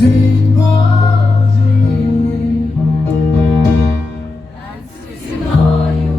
Світ Божий мир, танцюй зі мною,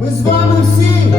ми з вами всі.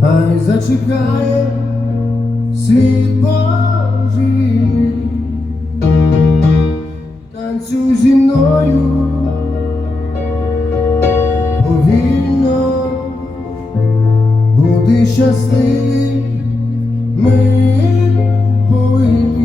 Хай зачекає світ Божий. Танцюй зі мною повільно бути щасливий ми повинні.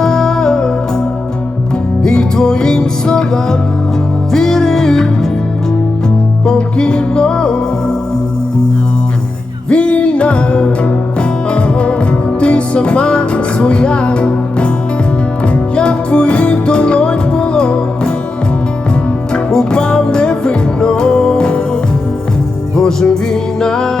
Боже війна,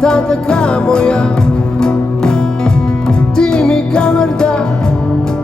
та така моя, ти мій камерда,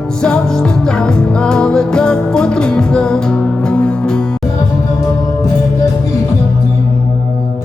завжди так, але так потрібна.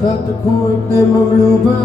Та такою немов люба.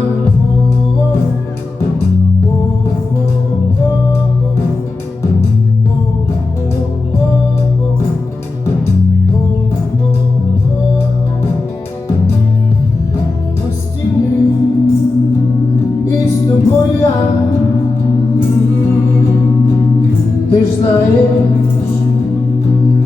знаєш,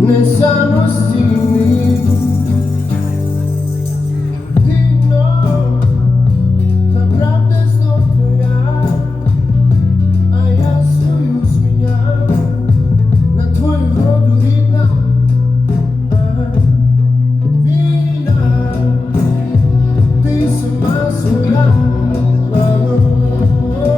не самостійний.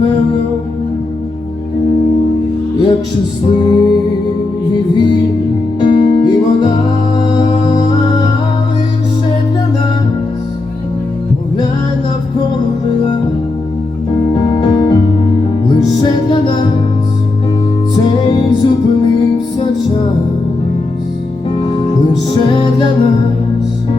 напевно, як щасливий.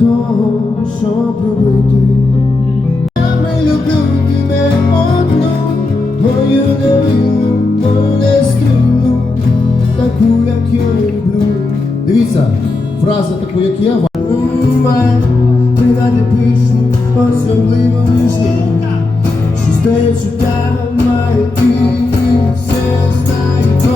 того, щоб любити. Я не люблю тебе одну, твою невинну, бо не стрільну, таку, як я люблю. Дивіться, фраза таку, як я вам. Принаймні пишу, особливо ніжні, що стається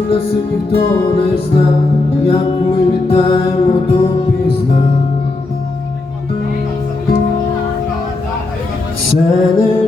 усі нас ніхто не зна, як ми літаємо допізна. Це не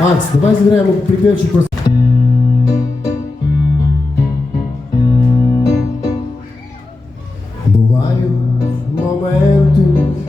Макс, давай зіграємо припевчик про Бувають моменти,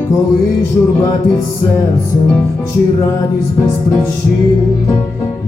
коли журба під серцем, чи радість без причини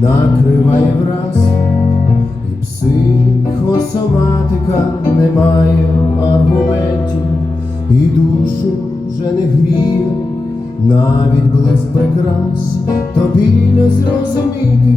накриває враз, і психосоматика немає аргументів, і душу вже не гріє, навіть блиск прикрас, тобі не зрозуміти,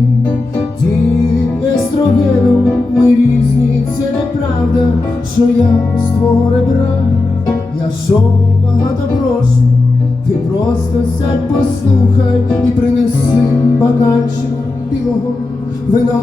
дії естрогену ми різні, це неправда, що я з твого я що багато прошу, ти просто сядь, послухай і принеси бокальчик білого вина.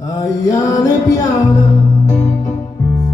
А я не п'яна,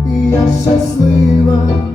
і я щаслива.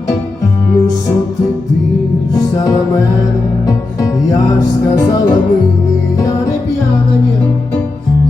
На мене? Я ж сказала милий, я не п'яна, ні,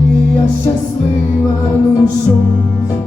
і я щаслива, ну і що?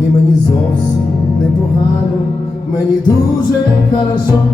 І мені зовсім непогано, мені дуже хорошо.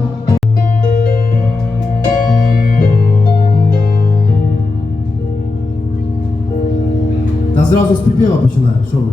Та зразу з припєва починаю, що ви?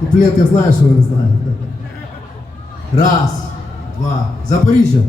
Куплет я знаю, що ви не знаєте. Раз, два. Запоріжжя.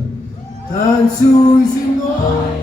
Танцюй зі мною.